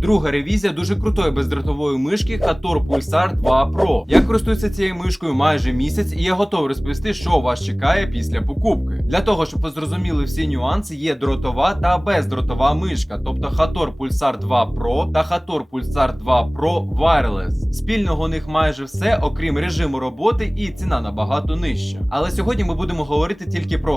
Друга ревізія дуже крутої бездротової мишки Hator Pulsar 2 Pro. Я користуюся цією мишкою майже місяць, і я готовий розповісти, що вас чекає після покупки. Для того, щоб ви зрозуміли всі нюанси, є дротова та бездротова мишка, тобто Hator Pulsar 2 Pro та Hator Pulsar 2 Pro Wireless. Спільного у них майже все, окрім режиму роботи, і ціна набагато нижча. Але сьогодні ми будемо говорити тільки про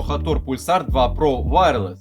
Hator Pulsar 2 Pro Wireless.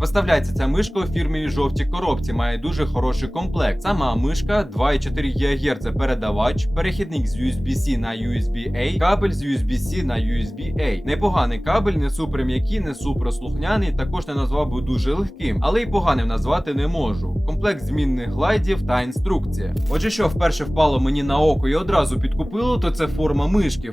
Поставляється ця мишка у фірмі жовтій коробці, має дуже хороший комплект. Сама мишка 2,4 ГГц передавач, перехідник з USB-C на USB-A, кабель з USB-C на USB-A. Непоганий кабель, не супер м'який, не супер слухняний, також не назвав би дуже легким, але й поганим назвати не можу. Комплект змінних глайдів та інструкція. Отже, що вперше впало мені на око і одразу підкупило, то це форма мишки.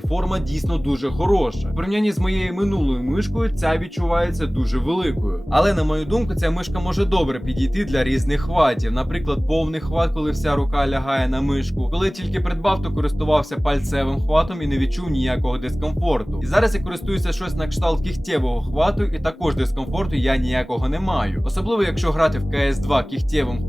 Форма дійсно дуже хороша. В порівнянні з моєю минулою мишкою, ця відчувається дуже великою. Але на мою думку, ця мишка може добре підійти для різних хватів. Наприклад, повний хват, коли вся рука лягає на мишку. Коли тільки придбав, то користувався пальцевим хватом і не відчув ніякого дискомфорту. І зараз я користуюся щось на кшталт кігтєвого хвату, і також дискомфорту я ніякого не маю. Особливо, якщо грати в CS2 кігтєвим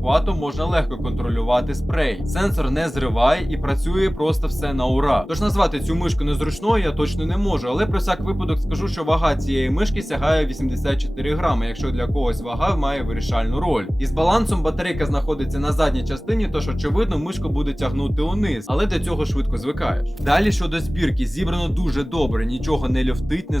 хватом, можна легко контролювати спрей. Сенсор не зриває і працює просто все на ура. Тож назвати цю мишку незручною я точно не можу, але про всяк випадок скажу, що вага цієї мишки сягає 84 грами, якщо для когось вага має вирішальну роль. І з балансом батарейка знаходиться на задній частині, тож очевидно, мишку буде тягнути униз, але до цього швидко звикаєш. Далі щодо збірки, зібрано дуже добре, нічого не люфтить, не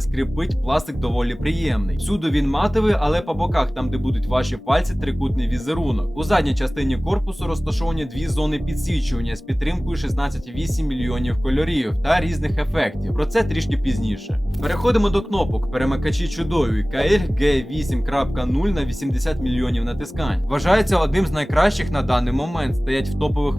скрипить, пластик доволі приємний. Всюду він матовий, але по боках, там де будуть ваші пальці, трикутний візерунок. У задній частині корпусу розташовані дві зони підсвічування з підтримкою 16,8 мільйонів кольорів та різних ефектів. Про це трішки пізніше. Переходимо до кнопок. Перемикачі чудові KLG 8.0 0 на 80 мільйонів натискань. Вважається одним з найкращих на даний момент. Стоять в топових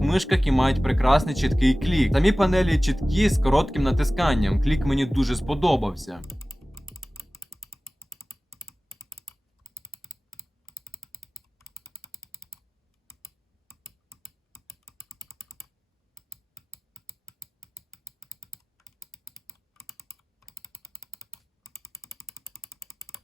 мишках і мають прекрасний чіткий клік. Самі панелі чіткі з коротким натисканням. Клік мені дуже сподобався.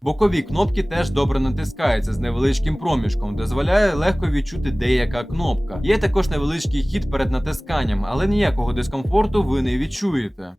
Бокові кнопки теж добре натискаються з невеличким проміжком, дозволяє легко відчути деяка кнопка. Є також невеличкий хід перед натисканням, але ніякого дискомфорту ви не відчуєте.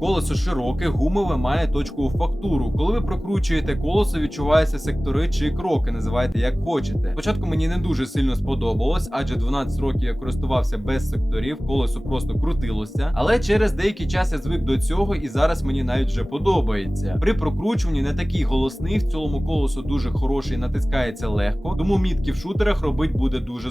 Колесо широке, гумове, має точкову фактуру. Коли ви прокручуєте колесо, відчуваються сектори чи кроки, називайте як хочете. Спочатку мені не дуже сильно сподобалось, адже 12 років я користувався без секторів, колесо просто крутилося. Але через деякий час я звик до цього, і зараз мені навіть вже подобається. При прокручуванні не такий голосний, в цілому колесо дуже хороший, натискається легко, тому мітки в шутерах робить буде дуже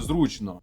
зручно.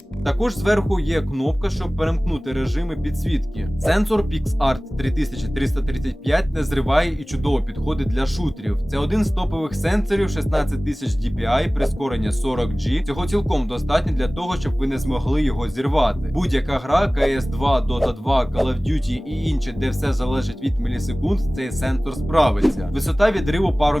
Також зверху є кнопка, щоб перемкнути режими підсвітки. Сенсор PixArt 3335 не зриває і чудово підходить для шутерів. Це один з топових сенсорів 16000 DPI, прискорення 40G. Цього цілком достатньо для того, щоб ви не змогли його зірвати. Будь-яка гра CS2, Dota 2, Call of Duty і інші, де все залежить від мілісекунд, цей сенсор справиться. Висота відриву пару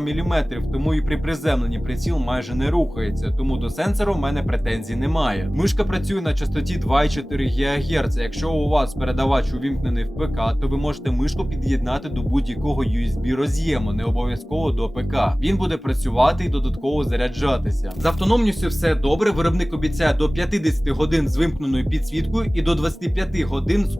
міліметрів, тому і при приземленні приціл майже не рухається. Тому до сенсора в мене претензій немає. Мишка працює на частоті 2,4 ГГц. Якщо у вас передавач увімкнений в ПК, то ви можете мишку під'єднати до будь-якого USB роз'єму, не обов'язково до ПК. Він буде працювати і додатково заряджатися. З автономністю все добре. Виробник обіцяє до 50 годин з вимкненою підсвіткою і до 25 годин з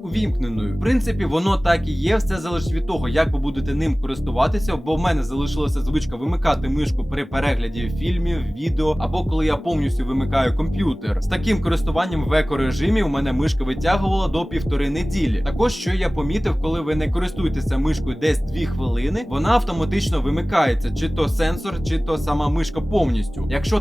увімкненою. В принципі, воно так і є. Все залежить від того, як ви будете ним користуватися, бо в мене залишилася звичка вимикати мишку при перегляді фільмів, відео або коли я повністю вимикаю комп'ютер. З таким користуванням налаштуванням в еко-режимі у мене мишка витягувала до півтори неділі. Також що я помітив, коли ви не користуєтеся мишкою десь 2 хвилини, вона автоматично вимикається, чи то сенсор, чи то сама мишка повністю. Якщо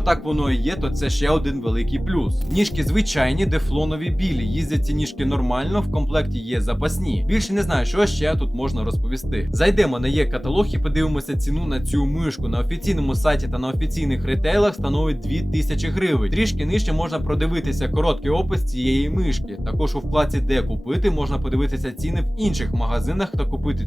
так воно і є, то це ще один великий плюс. Ніжки звичайні, дефлонові білі. Їздять ці ніжки нормально, в комплекті є запасні. Більше не знаю, що ще тут можна розповісти. Зайдемо на є каталог і подивимося ціну на цю мишку. На офіційному сайті та на офіційних ретейлах становить 2000 гривень. Трішки нижче можна продивитися короткий опис цієї мишки. Також у вкладці де купити можна подивитися ціни в інших магазинах та купити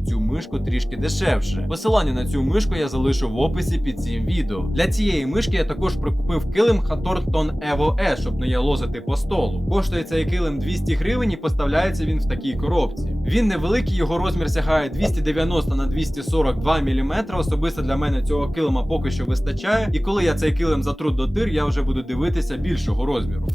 цю мишку трішки дешевше. Посилання на цю мишку я залишу в описі під цим відео. Для цієї мишки я також прикупив килим Хатортон Evo E, щоб не ялозити по столу. Коштує цей килим 200 гривень і поставляється він в такій коробці. Він невеликий, його розмір сягає 290 на 242 мм. Особисто для мене цього килима поки що вистачає. І коли я цей килим затру до тир, я вже буду дивитися більшого розміру.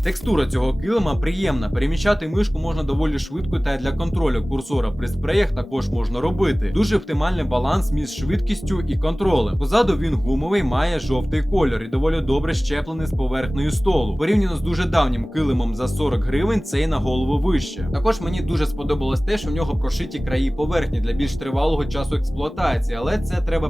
Текстура цього килима приємна. Переміщати мишку можна доволі швидко, та й для контролю курсора при спреях також можна робити. Дуже оптимальний баланс між швидкістю і контролем. Позаду він гумовий, має жовтий колір і доволі добре щеплений з поверхнею столу. Порівняно з дуже давнім килимом за 40 гривень, цей на голову вище. Також мені дуже сподобалось те, що в нього прошиті краї поверхні для більш тривалого часу експлуатації, але це треба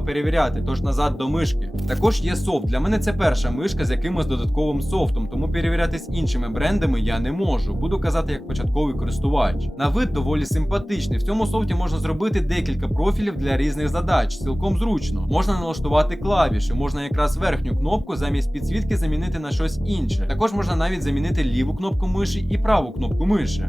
перевіряти, тож назад до мишки. Також є софт. Для мене це перша мишка з якимось додатковим софтом, тому перевіряти з іншими брендами я не можу. Буду казати як початковий користувач. На вид доволі симпатичний. В цьому софті можна зробити декілька профілів для різних задач, цілком зручно. Можна налаштувати клавіші, можна якраз верхню кнопку замість підсвітки замінити на щось інше. Також можна навіть замінити ліву кнопку миші і праву кнопку миші.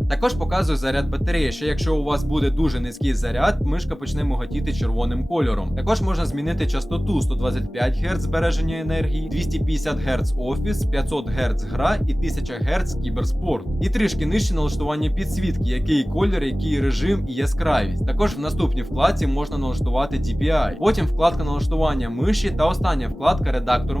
Також показую заряд батареї. Що якщо у вас буде дуже низький заряд, мишка почне миготіти червоним кольором. Також можна змінити частоту 125 Гц збереження енергії, 250 Гц офіс, 500 Гц гра і 1000 Гц кіберспорт. І трішки нижче налаштування підсвітки, який колір, який режим і яскравість. Також в наступній вкладці можна налаштувати DPI. Потім вкладка налаштування миші та остання вкладка редактор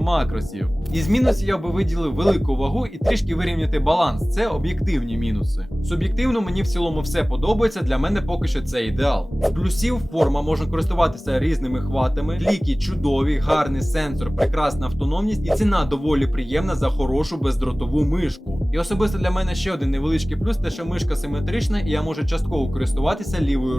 макросів. Із мінусів я би виділив велику вагу і трішки вирівняти баланс. Це об'єктивні мінуси. Суб'єктивно мені в цілому все подобається. Для мене поки що це ідеал. З плюсів форма можна користуватися різними хватами. Ліки чудові, гарний сенсор, прекрасна автономність і ціна доволі приємна за хорошу бездротову мишку. І особисто для мене ще один невеличкий плюс, те, що мишка симетрична, і я можу частково користуватися лівою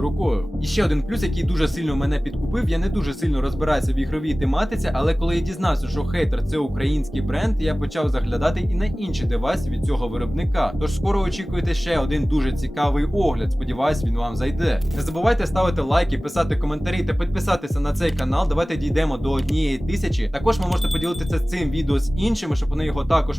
рукою. І ще один плюс, який дуже сильно мене підкупив. Я не дуже сильно розбираюся в ігровій тематиці, але коли я дізнався, що хейтер це український бренд, я почав заглядати і на інші девайси від цього виробника. Тож скоро очікуйте ще один дуже цікавий огляд. Сподіваюсь, він вам зайде. Не забувайте ставити лайки, писати коментарі та підписатися на цей канал. Давайте дійдемо до однієї тисячі. Також ви можете поділитися цим відео з іншими, щоб вони його також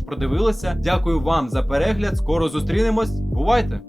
продивилися. Дякую вам за перегляд. Скоро зустрінемось. Бувайте!